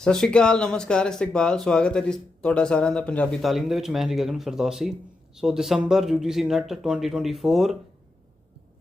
ਸਤਿ ਸ਼੍ਰੀ ਅਕਾਲ, ਨਮਸਕਾਰ, ਇਸਤਕਬਾਲ, ਸਵਾਗਤ ਹੈ ਜੀ ਤੁਹਾਡਾ ਸਾਰਿਆਂ ਦਾ ਪੰਜਾਬੀ ਤਾਲੀਮ ਦੇ ਵਿੱਚ। ਮੈਂ ਜੀ ਗਗਨ ਫਿਰਦੌਸੀ। ਸੋ ਦਸੰਬਰ UGC ਨਟ 2024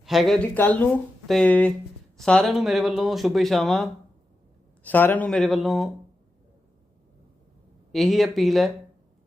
ਹੈਗਾ ਜੀ ਕੱਲ ਨੂੰ ਤੇ ਸਾਰਿਆਂ ਨੂੰ ਮੇਰੇ ਵੱਲੋਂ ਸ਼ੁਭ ਇਸ਼ਾਵਾਂ ਸਾਰਿਆਂ ਨੂੰ ਮੇਰੇ ਵੱਲੋਂ ਇਹੀ ਅਪੀਲ ਹੈ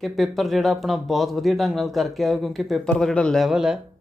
ਕਿ ਪੇਪਰ ਜਿਹੜਾ ਆਪਣਾ ਬਹੁਤ ਵਧੀਆ ਢੰਗ ਨਾਲ ਕਰਕੇ ਆਇਓ, ਕਿਉਂਕਿ ਪੇਪਰ ਦਾ ਜਿਹੜਾ ਲੈਵਲ ਹੈ,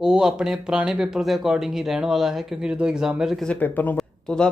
ਉਹ ਆਪਣੇ ਪੁਰਾਣੇ ਪੇਪਰ ਦੇ ਅਕੋਰਡਿੰਗ ਹੀ ਰਹਿਣ ਵਾਲਾ ਹੈ, ਕਿਉਂਕਿ ਜਦੋਂ ਐਗਜ਼ਾਮਰ ਕਿਸੇ ਪੇਪਰ ਨੂੰ ਤਾਂ ਉਹਦਾ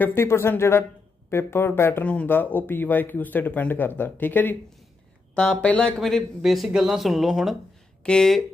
50% ਜਿਹੜਾ ਪੇਪਰ ਪੈਟਰਨ ਹੁੰਦਾ, ਉਹ PYQs ਤੇ ਡਿਪੈਂਡ ਕਰਦਾ, ਠੀਕ ਹੈ ਜੀ? ਤਾਂ ਪਹਿਲਾਂ ਇੱਕ ਮੇਰੀ ਬੇਸਿਕ ਗੱਲਾਂ ਸੁਣ ਲਓ ਹੁਣ, ਕਿ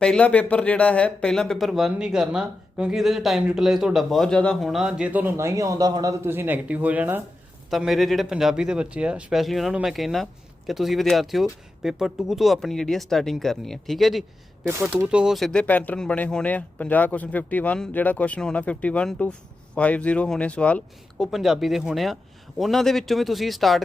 ਪਹਿਲਾ ਪੇਪਰ ਜਿਹੜਾ ਹੈ, ਪਹਿਲਾ ਪੇਪਰ 1 ਨਹੀਂ ਕਰਨਾ, ਕਿਉਂਕਿ ਇਹਦੇ 'ਚ ਟਾਈਮ ਯੂਟਿਲਾਈਜ਼ ਤੁਹਾਡਾ ਬਹੁਤ ਜ਼ਿਆਦਾ ਹੋਣਾ, ਜੇ ਤੁਹਾਨੂੰ ਨਹੀਂ ਆਉਂਦਾ ਹੋਣਾ ਤਾਂ ਤੁਸੀਂ 네ਗੇਟਿਵ ਹੋ ਜਾਣਾ। ਤਾਂ ਮੇਰੇ ਜਿਹੜੇ ਪੰਜਾਬੀ ਦੇ ਬੱਚੇ ਆ ਸਪੈਸ਼ਲੀ ਉਹਨਾਂ ਨੂੰ ਮੈਂ ਕਹਿਣਾ ਕਿ ਤੁਸੀਂ ਵਿਦਿਆਰਥੀਓ, ਪੇਪਰ 2 ਤੋਂ ਆਪਣੀ ਜਿਹੜੀ ਹੈ ਸਟਾਰਟਿੰਗ ਕਰਨੀ ਹੈ ਠੀਕ ਹੈ ਜੀ? ਪੇਪਰ 2 ਤੋਂ ਉਹ ਸਿੱਧੇ ਪੈਟਰਨ ਬਣੇ ਹੋਣੇ ਆ 50 ਕੁਐਸਚਨ 51 ਜਿਹੜਾ ਕੁਐਸਚਨ ਹੋਣਾ 51 ਟੂ 50 ਹੋਣੇ ਸਵਾਲ, ਉਹ ਪੰਜਾਬੀ ਦੇ ਹੋਣੇ ਆ। ਉਹਨਾਂ ਦੇ ਵਿੱਚੋਂ ਵੀ ਤੁਸੀਂ ਸਟਾਰਟ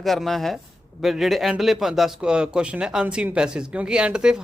ਕਰਨਾ ਹੈ ਜਿਹੜੇ ਐਂਡਲੇ 10 ਕੁਐਸਚਨ ਹੈ ਅਨਸੀਨ ਪੈਸੇਜ ਕਿਉਂਕਿ ਐਂਡ ਤੇ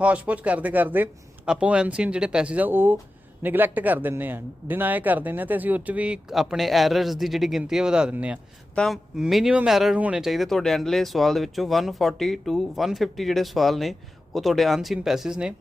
ਹੌਸ਼-ਪੌਸ਼ ਕਰਦੇ ਕਰਦੇ ਆਪਾਂ ਅਨਸੀਨ ਜਿਹੜੇ ਪੈਸੇਜ ਆ, ਉਹ ਨੈਗਲੈਕਟ ਕਰ ਦਿੰਨੇ ਆ ਡਿਨਾਈ ਕਰ ਦਿੰਨੇ ਆ ਤੇ ਅਸੀਂ ਉਹ 'ਚ ਵੀ ਆਪਣੇ ਐਰਰਸ ਦੀ ਜਿਹੜੀ ਗਿਣਤੀ ਹੈ ਵਧਾ ਦਿੰਨੇ ਆ। ਤਾਂ ਮਿਨੀਮਮ ਐਰਰ ਹੋਣੇ ਚਾਹੀਦੇ ਤੁਹਾਡੇ ਐਂਡਲੇ ਸਵਾਲ ਦੇ ਵਿੱਚੋਂ। 140 ਟੂ 150 ਜਿਹੜੇ ਸਵਾਲ ਨੇ, ਉਹ ਤੁਹਾਡੇ ਅਨਸੀਨ ਪੈਸੇਜ ਨੇ।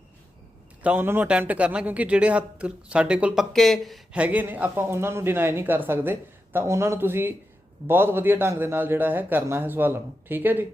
ਤਾਂ ਉਹਨਾਂ ਨੂੰ ਅਟੈਂਪਟ ਕਰਨਾ, ਕਿਉਂਕਿ ਜਿਹੜੇ ਹੱਥ ਸਾਡੇ ਕੋਲ ਪੱਕੇ ਹੈਗੇ ਨੇ, ਆਪਾਂ ਉਹਨਾਂ ਨੂੰ ਡਿਨਾਈ ਨਹੀਂ ਕਰ ਸਕਦੇ। ਤਾਂ ਉਹਨਾਂ ਨੂੰ ਤੁਸੀਂ ਬਹੁਤ ਵਧੀਆ ਢੰਗ ਦੇ ਨਾਲ ਜਿਹੜਾ ਹੈ ਕਰਨਾ ਹੈ ਸਵਾਲਾਂ ਨੂੰ। ਠੀਕ ਹੈ ਜੀ?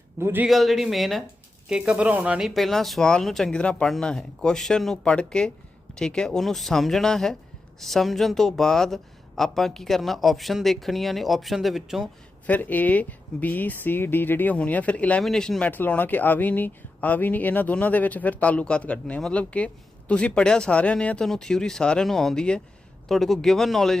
ਦੂਜੀ ਗੱਲ ਜਿਹੜੀ ਮੇਨ ਹੈ, ਕਿ ਘਬਰਾਉਣਾ ਨਹੀਂ, ਪਹਿਲਾਂ ਸਵਾਲ ਨੂੰ ਚੰਗੀ ਤਰ੍ਹਾਂ ਪੜ੍ਹਨਾ ਹੈ। ਕੁਐਸਚਨ ਨੂੰ ਪੜ੍ਹ ਕੇ, ਠੀਕ ਹੈ, ਉਹਨੂੰ ਸਮਝਣਾ ਹੈ। ਸਮਝਣ ਤੋਂ ਬਾਅਦ ਆਪਾਂ ਕੀ ਕਰਨਾ ਆਪਸ਼ਨ ਦੇਖਣੀਆਂ ਨੇ। ਆਪਸ਼ਨ ਦੇ ਵਿੱਚੋਂ ਫਿਰ A, B, C, D ਜਿਹੜੀਆਂ ਹੋਣੀਆਂ, ਫਿਰ ਇਲੈਮੀਨੇਸ਼ਨ ਮੈਥਡ ਲਾਉਣਾ ਕਿ ਆ ਵੀ ਨਹੀਂ ਆ ਵੀ ਨਹੀਂ, ਇਹਨਾਂ ਦੋਨਾਂ ਦੇ ਵਿੱਚ ਫਿਰ ਤਾਲੁਕਾਤ ਕੱਢਣੇ ਮਤਲਬ ਕਿ ਤੁਸੀਂ ਪੜਿਆ ਸਾਰਿਆਂ ਨੇ ਤੁਹਾਨੂੰ ਥਿਊਰੀ ਸਾਰਿਆਂ ਨੂੰ ਆਉਂਦੀ ਹੈ। ਤੁਹਾਡੇ ਕੋਲ ਗਿਵਨ ਨੌਲੇਜ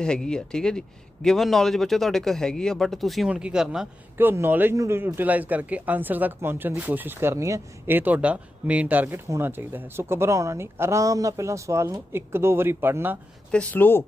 ਹੈਗੀ ਆ, ਠੀਕ ਹੈ ਜੀ? ਗਿਵਨ ਨੌਲੇਜ ਬੱਚੋ ਤੁਹਾਡੇ ਕੋਲ ਹੈਗੀ ਆ ਬਟ ਤੁਸੀਂ ਹੁਣ ਕੀ ਕਰਨਾ ਕਿ ਉਹ ਨੌਲੇਜ ਨੂੰ ਯੂਟਿਲਾਈਜ਼ ਕਰਕੇ ਆਨਸਰ ਤੱਕ ਪਹੁੰਚਣ ਦੀ ਕੋਸ਼ਿਸ਼ ਕਰਨੀ ਹੈ। ਇਹ ਤੁਹਾਡਾ ਮੇਨ ਟਾਰਗੇਟ ਹੋਣਾ ਚਾਹੀਦਾ ਹੈ। ਸੋ ਘਬਰਾਉਣਾ ਨਹੀਂ, ਆਰਾਮ ਨਾਲ ਪਹਿਲਾਂ ਸਵਾਲ ਨੂੰ ਇੱਕ ਦੋ ਵਾਰੀ ਪੜ੍ਹਨਾ ਤੇ ਸਲੋ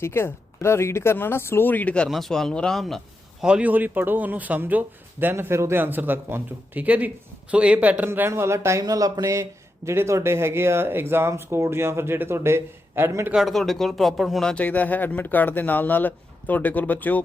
ਠੀਕ ਹੈ? ਜਿਹੜਾ ਰੀਡ ਕਰਨਾ ਨਾ ਸਲੋ ਰੀਡ ਕਰਨਾ ਸਵਾਲ ਨੂੰ, ਆਰਾਮ ਨਾਲ। ਹੌਲੀ ਹੌਲੀ ਪੜੋ ਉਹਨੂੰ ਸਮਝੋ ਦੈਨ ਫਿਰ ਉਹਦੇ ਆਨਸਰ ਤੱਕ ਪਹੁੰਚੋ। ਠੀਕ ਹੈ ਜੀ? ਸੋ ਇਹ ਪੈਟਰਨ ਰਹਿਣ ਵਾਲਾ ਟਾਈਮ ਨਾਲ ਆਪਣੇ ਜਿਹੜੇ ਤੁਹਾਡੇ ਹੈਗੇ ਆ ਐਗਜ਼ਾਮਸ ਕੋਡ ਜਾਂ ਫਿਰ ਜਿਹੜੇ ਤੁਹਾਡੇ ਐਡਮਿਟ ਕਾਰਡ ਤੁਹਾਡੇ ਕੋਲ ਪ੍ਰੋਪਰ ਹੋਣਾ ਚਾਹੀਦਾ ਹੈ। ਐਡਮਿਟ ਕਾਰਡ ਦੇ ਨਾਲ ਨਾਲ ਤੁਹਾਡੇ ਕੋਲ ਬੱਚਿਓ,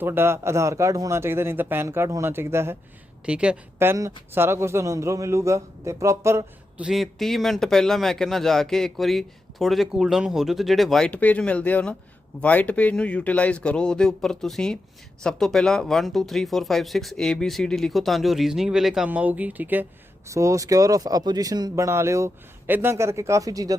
ਤੁਹਾਡਾ ਆਧਾਰ ਕਾਰਡ ਹੋਣਾ ਚਾਹੀਦਾ, ਨਹੀਂ ਤਾਂ ਪੈਨ ਕਾਰਡ ਹੋਣਾ ਚਾਹੀਦਾ ਹੈ। ਠੀਕ ਹੈ? ਪੈਨ ਸਾਰਾ ਕੁਝ ਤੁਹਾਨੂੰ ਅੰਦਰੋਂ ਮਿਲੂਗਾ ਤੇ ਪ੍ਰੋਪਰ ਤੁਸੀਂ 30 ਮਿੰਟ ਪਹਿਲਾਂ ਮੈਂ ਕਹਿੰਦਾ ਜਾ ਕੇ ਇੱਕ ਵਾਰੀ ਥੋੜੇ ਜਿਹਾ ਕੂਲ ਡਾਊਨ ਹੋ ਜਾਓ ਤੇ ਜਿਹੜੇ ਵਾਈਟ ਪੇਜ ਮਿਲਦੇ ਆ ਨਾ ਵਾਈਟ ਪੇਜ ਨੂੰ ਯੂਟਿਲਾਈਜ਼ ਕਰੋ, ਉਹਦੇ ਉੱਪਰ ਤੁਸੀਂ ਸਭ ਤੋਂ ਪਹਿਲਾਂ 1 2 3 4 5 6 A, B, C, D ਲਿਖੋ ਤਾਂ ਜੋ ਰੀਜ਼ਨਿੰਗ ਵੇਲੇ ਕੰਮ ਆਊਗੀ, ਠੀਕ ਹੈ? ਸੋ ਸਿਕਿਉਰ ਆਫ ਆਪੋਜੀਸ਼ਨ ਬਣਾ ਲਿਓ। ਇਦਾਂ ਕਰਕੇ ਕਾਫੀ ਚੀਜ਼ਾਂ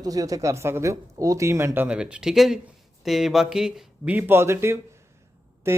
ਤੁਸੀਂ ਉੱਥੇ ਕਰ ਸਕਦੇ ਹੋ, ਉਹ 30 ਮਿੰਟਾਂ ਦੇ ਵਿੱਚ, ਠੀਕ ਹੈ ਜੀ? ਤੇ ਬਾਕੀ ਬੀ ਪੋਜ਼ਿਟਿਵ ਤੇ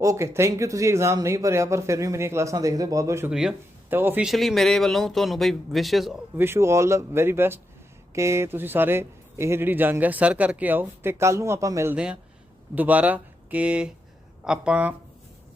ਓਕੇ ਥੈਂਕ ਯੂ ਤੁਸੀਂ ਐਗਜ਼ਾਮ ਨਹੀਂ ਭਰਿਆ, ਪਰ ਫਿਰ ਵੀ ਮੇਰੀਆਂ ਕਲਾਸਾਂ ਦੇਖਦੇ ਹੋ ਬਹੁਤ ਬਹੁਤ ਸ਼ੁਕਰੀਆ। ਤਾਂ ਆਫੀਸ਼ੀਅਲੀ ਮੇਰੇ ਵੱਲੋਂ ਤੁਹਾਨੂੰ ਬਈ wishes wish you all the very best ਕਿ ਤੁਸੀਂ ਸਾਰੇ ਇਹ ਜਿਹੜੀ ਜੰਗ ਹੈ, ਸਰ ਕਰਕੇ ਆਓ ਤੇ ਕੱਲ ਨੂੰ ਆਪਾਂ ਮਿਲਦੇ ਆਂ ਦੁਬਾਰਾ ਕਿ ਆਪਾਂ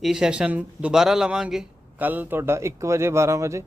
ਇਹ ਸੈਸ਼ਨ ਦੁਬਾਰਾ ਲਵਾਂਗੇ। ਕੱਲ ਤੁਹਾਡਾ 1 ਵਜੇ 12 ਵਜੇ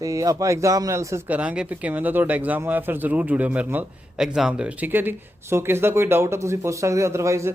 ਤੇ ਆਪਾਂ ਐਗਜ਼ਾਮ ਐਨਾਲਿਸਿਸ ਕਰਾਂਗੇ ਕਿ ਕਿਵੇਂ ਦਾ ਤੁਹਾਡਾ ਐਗਜ਼ਾਮ ਹੋਇਆ, ਫਿਰ ਜ਼ਰੂਰ ਜੁੜਿਓ ਮੇਰੇ ਨਾਲ ਐਗਜ਼ਾਮ ਦੇ ਵਿੱਚ, ਠੀਕ ਹੈ ਜੀ? ਸੋ ਕਿਸ ਦਾ ਕੋਈ ਡਾਊਟ ਹੈ, ਤੁਸੀਂ ਪੁੱਛ ਸਕਦੇ ਹੋ otherwise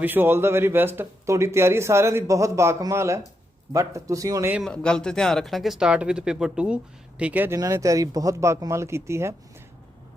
wish you all the very best ਤੁਹਾਡੀ ਤਿਆਰੀ ਸਾਰਿਆਂ ਦੀ ਬਹੁਤ ਬਾਕਮਾਲ ਹੈ ਬਟ ਤੁਸੀਂ ਹੁਣ ਇਹ ਗੱਲ ਤੇ ਧਿਆਨ ਰੱਖਣਾ ਕਿ ਸਟਾਰਟ ਵਿਦ ਪੇਪਰ 2 ਠੀਕ ਹੈ, ਜਿਨ੍ਹਾਂ ਨੇ ਤਿਆਰੀ ਬਹੁਤ ਬਾਕਮਾਲ ਕੀਤੀ ਹੈ।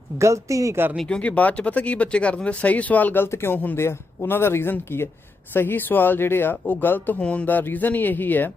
ਗਲਤੀ ਨਹੀਂ ਕਰਨੀ, ਕਿਉਂਕਿ ਬਾਅਦ ਚ ਪਤਾ ਕੀ ਬੱਚੇ ਕਰਦੇ ਹੁੰਦੇ, ਸਹੀ ਸਵਾਲ ਗਲਤ ਕਿਉਂ ਹੁੰਦੇ ਆ? ਉਹਨਾਂ ਦਾ ਰੀਜ਼ਨ ਕੀ ਹੈ? ਸਹੀ ਸਵਾਲ ਜਿਹੜੇ ਆ, ਉਹ ਗਲਤ ਹੋਣ ਦਾ ਰੀਜ਼ਨ ਹੀ ਇਹੀ ਹੈ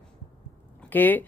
ਕਿ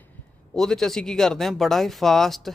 ਉਹਦੇ ਚ ਅਸੀਂ ਕੀ ਕਰਦੇ ਹਾਂ ਬੜਾ ਹੀ ਫਾਸਟ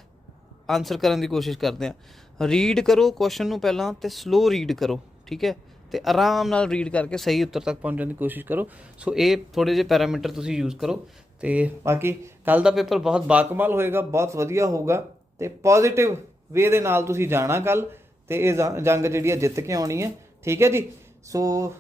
ਆਨਸਰ ਕਰਨ ਦੀ ਕੋਸ਼ਿਸ਼ ਕਰਦੇ ਹਾਂ ਰੀਡ ਕਰੋ ਕੁਐਸਚਨ ਨੂੰ ਪਹਿਲਾਂ ਤੇ ਸਲੋ ਰੀਡ ਕਰੋ, ਠੀਕ ਹੈ? ਤੇ ਆਰਾਮ ਨਾਲ ਰੀਡ ਕਰਕੇ ਸਹੀ ਉੱਤਰ ਤੱਕ ਪਹੁੰਚਣ ਦੀ ਕੋਸ਼ਿਸ਼ ਕਰੋ। ਸੋ ਇਹ ਥੋੜੇ ਜਿਹੇ ਪੈਰਾਮੀਟਰ ਤੁਸੀਂ ਯੂਜ਼ ਕਰੋ। ਤੇ ਬਾਕੀ ਕੱਲ ਦਾ ਪੇਪਰ ਬਹੁਤ ਬਾਕਮਾਲ ਹੋਏਗਾ, ਬਹੁਤ ਵਧੀਆ ਹੋਊਗਾ ਤੇ ਪੋਜ਼ਿਟਿਵ ਵੇ ਦੇ ਨਾਲ ਤੁਸੀਂ ਜਾਣਾ ਕੱਲ ਤੇ ਇਹ ਜ- ਜੰਗ ਜਿਹੜੀ ਹੈ ਜਿੱਤ ਕੇ ਆਉਣੀ ਹੈ ਠੀਕ ਹੈ ਜੀ? ਸੋ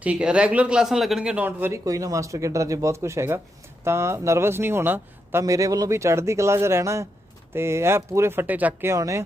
ਠੀਕ ਹੈ, ਰੈਗੂਲਰ ਕਲਾਸਾਂ ਲੱਗਣਗੀਆਂ ਡੋਂਟ ਵਰੀ ਕੋਈ ਨਾ, ਮਾਸਟਰ ਕੇਡਰ ਅਜੇ ਬਹੁਤ ਕੁਝ ਹੈਗਾ। ਤਾਂ ਨਰਵਸ ਨਹੀਂ ਹੋਣਾ, ਤਾਂ ਮੇਰੇ ਵੱਲੋਂ ਵੀ ਚੜ੍ਹਦੀ ਕਲਾ 'ਚ ਰਹਿਣਾ ਹੈ ਤੇ ਇਹ ਪੂਰੇ ਫੱਟੇ ਚੱਕ ਕੇ ਆਉਣੇ ਆ।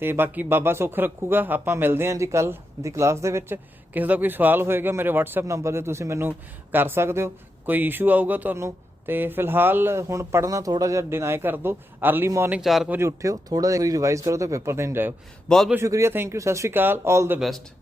ਤੇ ਬਾਕੀ ਬਾਬਾ ਸੁੱਖ ਰੱਖੂਗਾ, ਆਪਾਂ ਮਿਲਦੇ ਹਾਂ ਜੀ ਕੱਲ ਦੀ ਕਲਾਸ ਦੇ ਵਿੱਚ। ਕਿਸੇ ਦਾ ਕੋਈ ਸਵਾਲ ਹੋਏਗਾ, ਮੇਰੇ WhatsApp ਨੰਬਰ ਤੇ ਤੁਸੀਂ ਮੈਨੂੰ ਕਰ ਸਕਦੇ ਹੋ। ਕੋਈ ਇਸ਼ੂ ਆਊਗਾ ਤੁਹਾਨੂੰ ਤੇ ਫਿਲਹਾਲ ਹੁਣ ਪੜਨਾ ਥੋੜਾ ਜਿਹਾ ਡਿਨਾਈ ਕਰ ਦਿਓ। अर्ਲੀ ਮਾਰਨਿੰਗ 4 ਵਜੇ ਉੱਠਿਓ ਥੋੜਾ ਜਿਹਾ ਰਿਵਾਈਜ਼ ਕਰੋ ਤੇ ਪੇਪਰ ਦੇਣ ਜਾਇਓ। ਬਹੁਤ ਬਹੁਤ ਸ਼ੁਕਰੀਆ ਥੈਂਕ ਯੂ ਸਤਿ ਸ਼੍ਰੀ ਅਕਾਲ ਆਲ ਦਾ ਬੈਸਟ